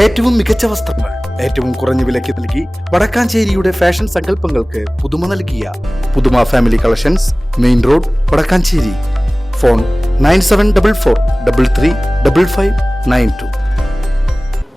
ഏറ്റവും മികച്ച വസ്ത്രങ്ങൾ ഏറ്റവും കുറഞ്ഞ വിലയ്ക്ക് നൽകി വടക്കാഞ്ചേരിയുടെ ഫാഷൻ സങ്കല്പങ്ങൾക്ക് പുതുമ നൽകിയ പുതുമ family collections main road Vadakkanchery. Phone nine seven double four double three double five nine two.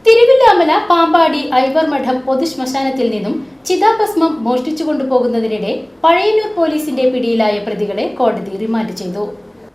Thiruvilwamala Pampady Ivor Madom പൊതുശ്മശാനത്തിൽ നിന്നും ചിതാഭസ്മം മോഷ്ടിച്ചു കൊണ്ടുപോകുന്നതിനിടെ പഴയന്നൂർ പോലീസിന്റെ പിടിയിലായ പ്രതികളെ കോടതി റിമാൻഡ് ചെയ്തു.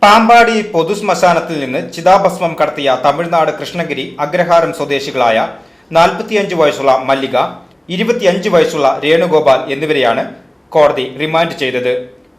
പാമ്പാടി പൊതുശ്മശാനത്തിൽ നിന്ന് ചിതാഭസ്മം കടത്തിയ തമിഴ്നാട് കൃഷ്ണഗിരി അഗ്രഹാരം സ്വദേശികളായ നാൽപ്പത്തിയഞ്ച് വയസ്സുള്ള മല്ലിക ഇരുപത്തിയഞ്ച് വയസ്സുള്ള രേണുഗോപാൽ എന്നിവരെയാണ് കോടതി റിമാൻഡ് ചെയ്തത്.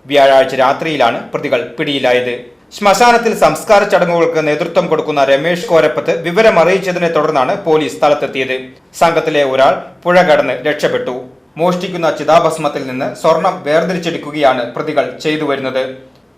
വ്യാഴാഴ്ച രാത്രിയിലാണ് പ്രതികൾ പിടിയിലായത്. ശ്മശാനത്തിൽ സംസ്കാര ചടങ്ങുകൾക്ക് നേതൃത്വം കൊടുക്കുന്ന രമേഷ് കോരപ്പത്ത് വിവരമറിയിച്ചതിനെ തുടർന്നാണ് പോലീസ് സ്ഥലത്തെത്തിയത്. സംഘത്തിലെ ഒരാൾ പുഴ കടന്ന് രക്ഷപ്പെട്ടു. മോഷ്ടിക്കുന്ന ചിതാഭസ്മത്തിൽ നിന്ന് സ്വർണം വേർതിരിച്ചെടുക്കുകയാണ് പ്രതികൾ ചെയ്തു വരുന്നത്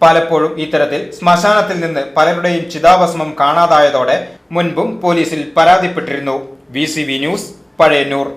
പലപ്പോഴും ഇത്തരത്തിൽ ശ്മശാനത്തിൽ നിന്ന് പലരുടെയും ചിതാഭസ്മം കാണാതായതോടെ മുൻപും പോലീസിൽ പരാതിപ്പെട്ടിരുന്നു. V news Pazhayannur.